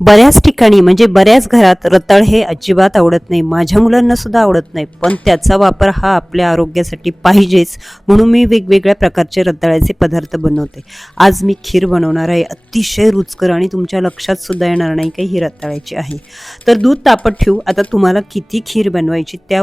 बऱ्याच ठिकाणी म्हणजे बऱ्याच घरात रताळ हे अजिबात आवडत नाही. माझ्या मुलांना सुद्धा आवडत नाही. पण त्याचा वापर हा आपल्या आरोग्यासाठी पाहिजेच. म्हणून मी वेगवेगळ्या प्रकारचे रताळ्याचे पदार्थ बनवते. आज मी खीर बनवणार आहे. अतिशय रुचकर आणि तुमच्या लक्षात सुद्धा येणार नाही की ही रताळ्याची आहे. तर दूध तापत ठेवू. आता तुम्हाला किती खीर बनवायची त्या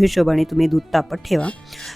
हिशोबाने तुम्ही दूध तापत ठेवा.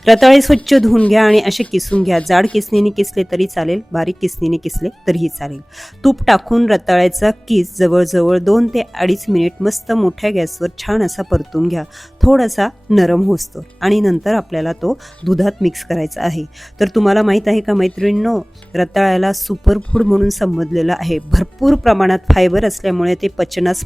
रताळे स्वच्छ धुवून घ्या आणि असे किसून घ्या. जाड किसणीने किसले तरी चालेल बारीक किसणीने किसले तरीही चालेल. तूप टाकून रताळ्याचा किस जवळजवळ दोन ते अडीच मिनिट मस्त मोठ्या गॅसवर छान असा परतून घ्या. थोडासा नरम होसतो. आणि नंतर आपल्याला तो दुधात मिक्स करायचा आहे. तर तुम्हाला माहीत आहे का मैत्रिणींनो रताळ्याला सुपरफूड म्हणून संबोधलेलं आहे. भरपूर प्रमाणात फायबर असल्यामुळे ते पचनास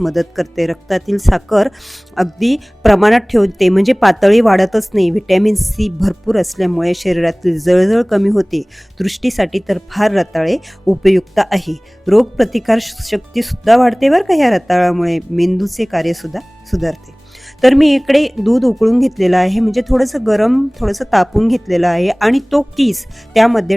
मदत करते. रक्तातील साखर अगदी प्रमाणात ठेवते. म्हणजे पातळी वाढतच नाही. व्हिटॅमिन सी भरपूर असल्यामुळे शरीरातील जळजळ कमी होते. दृष्टीसाठी तर फार रताळे उपयुक्त आहे. रोगप्रतिकार शक्ती सुद्धा वाढते बरं का ह्या रताळामुळे मेंदूचे कार्यसुद्धा सुधारते. तर मी इकडे दूध उकळून घेतलेलं आहे म्हणजे थोडंसं गरम थोडंसं तापून घेतलेलं आहे आणि तो किस त्यामध्ये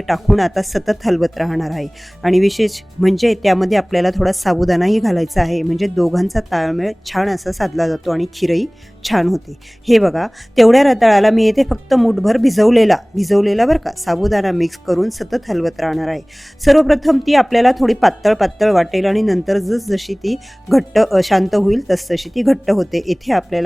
टाकून आता सतत हलवत राहणार आहे. आणि विशेष म्हणजे त्यामध्ये आपल्याला थोडा साबुदाणाही घालायचा आहे म्हणजे दोघांचा ताळमेळ छान असा साधला जातो आणि खीरही छान होते. हे बघा तेवढ्या रताळाला मी येथे फक्त मुठभर भिजवलेला भिजवलेला बरं का साबुदाणा मिक्स करून सतत हलवत राहणार आहे. सर्वप्रथम ती आपल्याला थोडी पातळ पातळ वाटेल आणि नंतर जसजशी ती घट्ट शांत होईल तसतशी ती घट्ट होते. येथे आपल्याला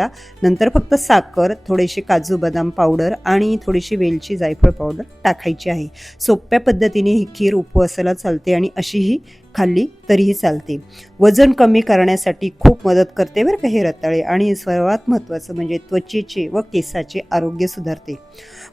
नंतर फक्त साखर थोडेसे काजू बदाम पावडर आणि थोडीशी वेलची जायफळ पावडर टाकायची आहे. सोप्या पद्धतीने ही खीर उपवासाला चालते आणि अशीही खाल्ली तरीही चालते. वजन कमी करण्यासाठी खूप मदत करते बरं का हे रताळे आणि सर्वात महत्त्वाचं म्हणजे त्वचेचे व केसाचे आरोग्य सुधारते.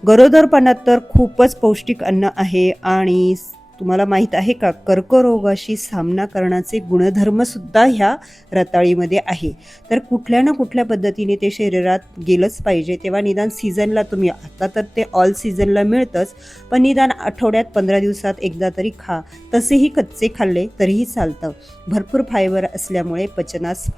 गरोदरपणात तर खूपच पौष्टिक अन्न आहे आणि तुम्हाला माहीत आहे का? कर्करोगाशी सामना करण्याचे गुणधर्मसुद्धा ह्या रताळीमध्ये आहे. तर कुठल्या ना कुठल्या पद्धतीने ते शरीरात गेलंच पाहिजे. तेव्हा निदान सीझनला तुम्ही आता तर ते ऑल सीझनला मिळतंच पण निदान आठवड्यात पंधरा दिवसात एकदा तरी खा. तसेही कच्चे खाल्ले तरीही चालतं. भरपूर फायबर असल्यामुळे पचनास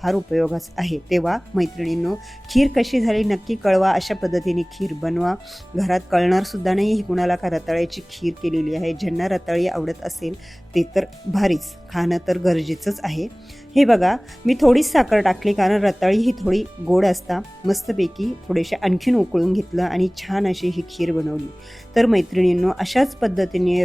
फार उपयोगाच आहे. तेव्हा मैत्रिणींनो खीर कशी झाली नक्की कळवा. अशा पद्धतीने खीर बनवा. घरात कळणारसुद्धा नाही ही कुणाला का रताळ्याची खीर केलेली आहे. ज्यांना रताळी आवडत असेल ते तर भारीच. खाणं तर गरजेचंच आहे. हे बघा मी थोडीच साखर टाकली कारण रताळी ही थोडी गोड असता. मस्तपैकी थोडेसे आणखीन उकळून घेतलं आणि छान अशी ही खीर बनवली. तर मैत्रिणींनो अशाच पद्धतीने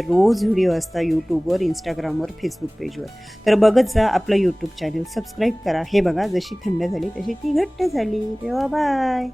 रोज व्हिडिओ असता यूट्यूबवर इंस्टाग्रामवर फेसबुक पेजवर. तर बघत जा आपलं यूट्यूब चॅनल सबस्क्राईब करा. हे बघा जशी थंड झाली तशी ती घट्ट झाली. तेव्हा बाय!